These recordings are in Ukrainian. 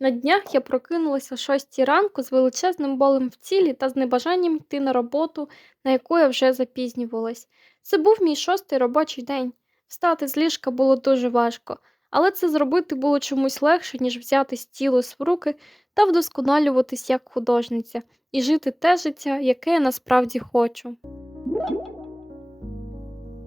На днях я прокинулася о 6 ранку з величезним болем в тілі та з небажанням йти на роботу, на яку я вже запізнювалась. Це був мій шостий робочий день. Встати з ліжка було дуже важко, але це зробити було чомусь легше, ніж взяти стілус в руки та вдосконалюватись як художниця і жити те життя, яке я насправді хочу.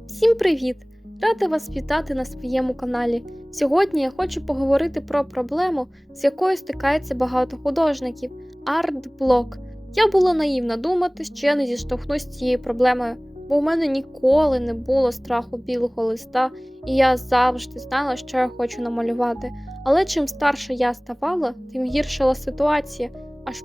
Всім привіт! Рада вас вітати на своєму каналі. Сьогодні я хочу поговорити про проблему, з якою стикається багато художників арт-блок. Я була наївна думати, що я не зіштовхнусь з цією проблемою, бо у мене ніколи не було страху білого листа, і я завжди знала, що я хочу намалювати. Але чим старше я ставала, тим гіршила ситуація, аж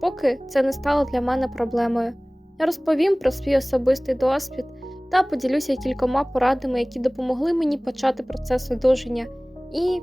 поки це не стало для мене проблемою. Я розповім про свій особистий досвід та поділюся кількома порадами, які допомогли мені почати процес одужання, і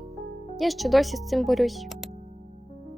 я ще досі з цим борюсь.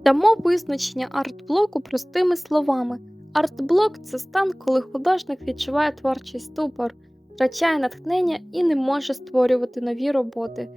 Дамо визначення арт-блоку простими словами. Арт-блок це стан, коли художник відчуває творчий ступор, втрачає натхнення і не може створювати нові роботи.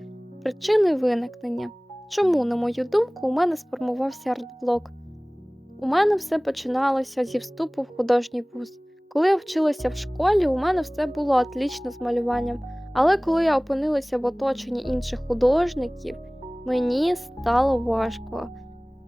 Причини виникнення. Чому, на мою думку, у мене сформувався арт-блок? У мене все починалося зі вступу в художній вуз. Коли я вчилася в школі, у мене все було отлічно з малюванням, але коли я опинилася в оточенні інших художників, мені стало важко.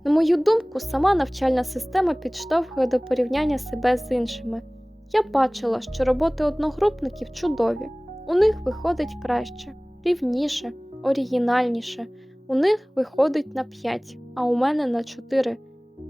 На мою думку, сама навчальна система підштовхує до порівняння себе з іншими. Я бачила, що роботи одногрупників чудові, у них виходить краще, рівніше, оригінальніше, у них виходить на 5, а у мене на 4.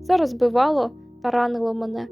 Це розбивало та ранило мене.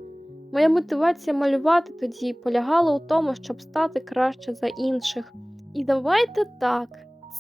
Моя мотивація малювати тоді полягала у тому, щоб стати краще за інших. І давайте так,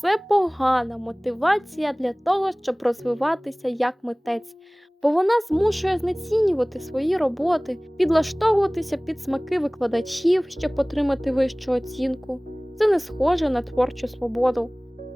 це погана мотивація для того, щоб розвиватися як митець, бо вона змушує знецінювати свої роботи, підлаштовуватися під смаки викладачів, щоб отримати вищу оцінку. Це не схоже на творчу свободу.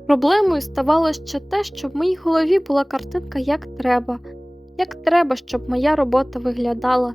Проблемою ставало ще те, що в моїй голові була картинка як треба, як треба, щоб моя робота виглядала.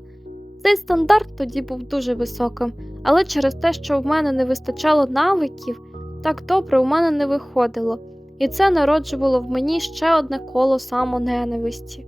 Цей стандарт тоді був дуже високим, але через те, що в мене не вистачало навиків, так добре у мене не виходило, і це народжувало в мені ще одне коло самоненависті,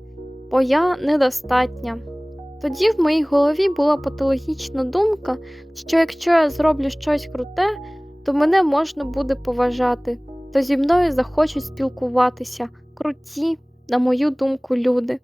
бо я недостатня. Тоді в моїй голові була патологічна думка, що якщо я зроблю щось круте, то мене можна буде поважати, то зі мною захочуть спілкуватися, круті, на мою думку, люди.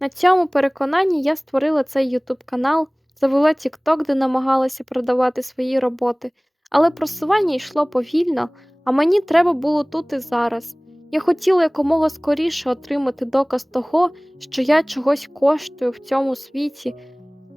На цьому переконанні я створила цей YouTube канал, завела TikTok, де намагалася продавати свої роботи, але просування йшло повільно, а мені треба було тут і зараз. Я хотіла якомога скоріше отримати доказ того, що я чогось коштую в цьому світі.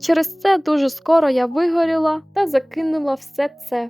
Через це дуже скоро я вигоріла та закинула все це.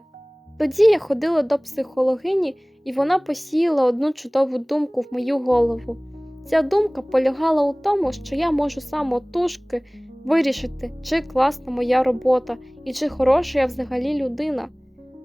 Тоді я ходила до психологині, і вона посіяла одну чудову думку в мою голову. Ця думка полягала у тому, що я можу самотужки вирішити, чи класна моя робота і чи хороша я взагалі людина.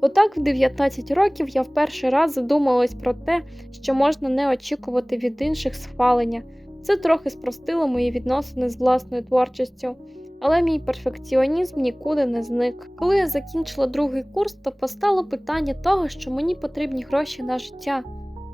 Отак, в 19 років я в перший раз задумалась про те, що можна не очікувати від інших схвалення. Це трохи спростило мої відносини з власною творчістю, але мій перфекціонізм нікуди не зник. Коли я закінчила другий курс, то постало питання того, що мені потрібні гроші на життя.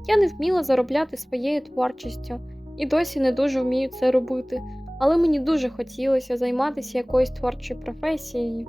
Я не вміла заробляти своєю творчістю і досі не дуже вмію це робити, але мені дуже хотілося займатися якоюсь творчою професією.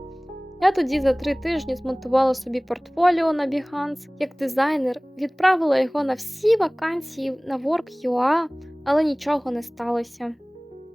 Я тоді за три тижні змонтувала собі портфоліо на Behance як дизайнер, відправила його на всі вакансії на Work.ua, але нічого не сталося.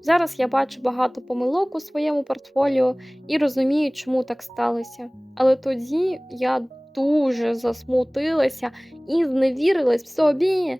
Зараз я бачу багато помилок у своєму портфоліо і розумію, чому так сталося. Але тоді я дуже засмутилася і зневірилась в собі.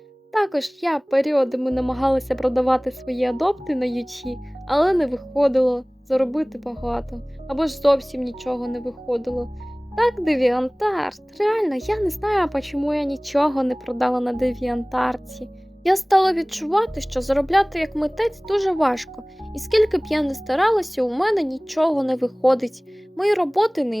Також я періодами намагалася продавати свої адопти на ючі, але не виходило заробити багато, або ж зовсім нічого не виходило. Так, девіантарт, реально, я не знаю, чому я нічого не продала на девіантарці. Я стала відчувати, що заробляти як митець дуже важко, і скільки б я не старалася, у мене нічого не виходить. Мої роботи не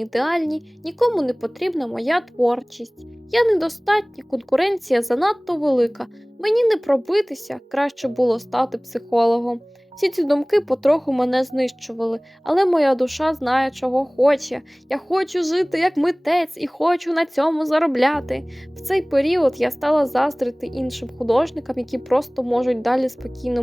ідеальні, нікому не потрібна моя творчість. Я недостатня, конкуренція занадто велика. Мені не пробитися, краще було стати психологом. Всі ці думки потроху мене знищували, але моя душа знає, чого хоче. Я хочу жити як митець і хочу на цьому заробляти. В цей період я стала заздрити іншим художникам, які просто можуть далі спокійно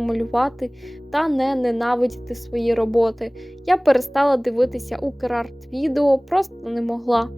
малювати та не ненавидіти свої роботи. Я перестала дивитися Украрт відео, просто не могла.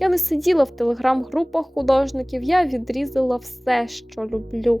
Я не сиділа в телеграм-групах художників, я відрізала все, що люблю,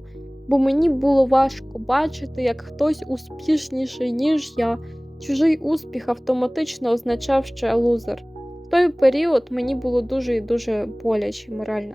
бо мені було важко бачити, як хтось успішніший, ніж я. Чужий успіх автоматично означав, що я лузер. В той період мені було дуже і дуже боляче морально.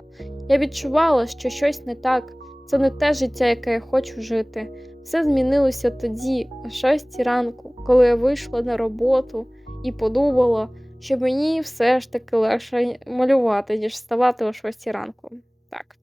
Я відчувала, що щось не так, це не те життя, яке я хочу жити. Все змінилося тоді, о 6 ранку, коли я вийшла на роботу і подумала, що мені все ж таки легше малювати, ніж вставати о 6 ранку. Так.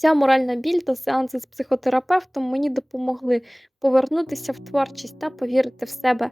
Ця моральна біль та сеанси з психотерапевтом мені допомогли повернутися в творчість та повірити в себе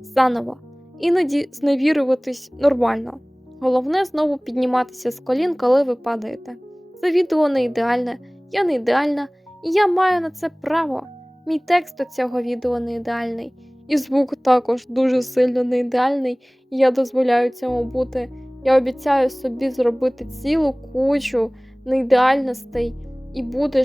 заново. Іноді зневірюватись нормально. Головне знову підніматися з колін, коли ви падаєте. Це відео не ідеальне, я не ідеальна, і я маю на це право. Мій текст до цього відео не ідеальний, і звук також дуже сильно не ідеальний, і я дозволяю цьому бути. Я обіцяю собі зробити цілу кучу неідеальностей і бути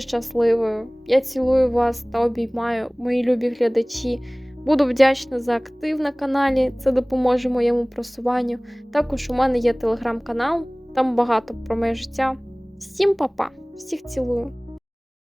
щасливою. Я цілую вас та обіймаю, мої любі глядачі. Буду вдячна за актив на каналі, це допоможе моєму просуванню. Також у мене є телеграм-канал, там багато про моє життя. Всім па-па, всіх цілую!